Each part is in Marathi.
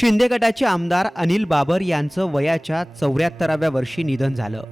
शिंदे गटाचे आमदार अनिल बाबर यांचं वयाच्या चौऱ्याहत्तराव्या वर्षी निधन झालं.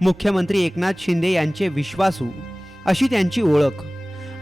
मुख्यमंत्री एकनाथ शिंदे यांचे विश्वासू अशी त्यांची ओळख.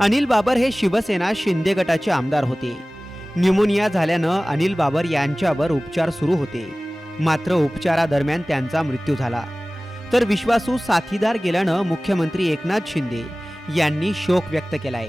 अनिल बाबर हे शिवसेना शिंदे गटाचे आमदार होते. न्युमोनिया झाल्यानं अनिल बाबर यांच्यावर उपचार सुरू होते. मात्र उपचारादरम्यान त्यांचा मृत्यू झाला. तर विश्वासू साथीदार गेल्यानं मुख्यमंत्री एकनाथ शिंदे यांनी शोक व्यक्त केलाय.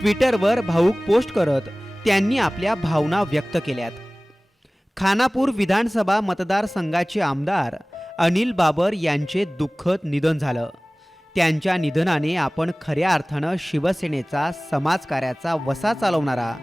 ट्विटरवर भाऊक पोस्ट करत त्यांनी आपल्या भावना व्यक्त केल्यात. खानापूर विधानसभा मतदारसंघाचे आमदार अनिल बाबर यांचे दुःखद निधन झालं. त्यांच्या निधनाने आपण खऱ्या अर्थानं शिवसेनेचा समाजकार्याचा वसा चालवणारा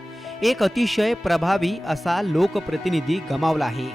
एक अतिशय प्रभावी असा लोकप्रतिनिधी गमावला आहे.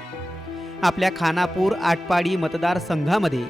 आपल्या खानापूर आटपाडी मतदारसंघामध्ये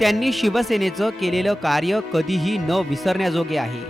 त्यांनी शिवसेनेचं केलेलं कार्य कधीही न विसरण्याजोगे आहे.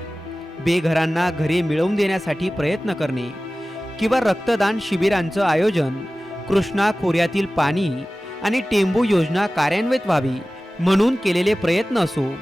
बेघरांना घरे मिळवून देण्यासाठी प्रयत्न करणे किंवा रक्तदान शिबिरांचं आयोजन कृष्णा खोऱ्यातील पाणी आणि टेंबू योजना कार्यान्वित व्हावी म्हणून केलेले प्रयत्न असो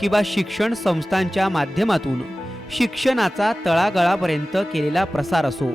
किंवा शिक्षण संस्थांच्या माध्यमातून शिक्षणाचा तळागळापर्यंत केलेला प्रसार असो.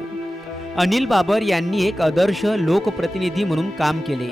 अनिल बाबर यांनी एक आदर्श लोकप्रतिनिधी म्हणून काम केले.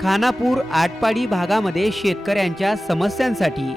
खानापूर आटपाडी भागामध्ये शेतकऱ्यांच्या समस्यांसाठी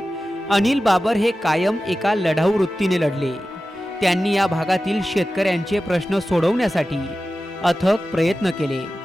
अनिल बाबर हे कायम एका लढाऊ वृत्तीने लढले. त्यांनी या भागातील शेतकऱ्यांचे प्रश्न सोडवण्यासाठी अथक प्रयत्न केले.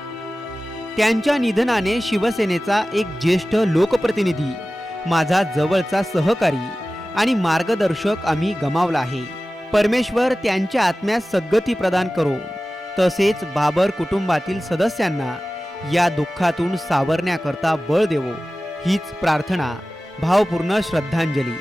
त्यांच्या निधनाने शिवसेनेचा एक ज्येष्ठ लोकप्रतिनिधी माझा जवळचा सहकारी आणि मार्गदर्शक आम्ही गमावला आहे. परमेश्वर त्यांच्या आत्म्यास सद्गती प्रदान करो. तसेच बाबर कुटुंबातील सदस्यांना या दुःखातून सावरण्याकरता बळ देवो. हीच प्रार्थना भावपूर्ण श्रद्धांजली.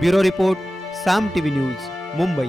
Bureau report Saam TV news Mumbai.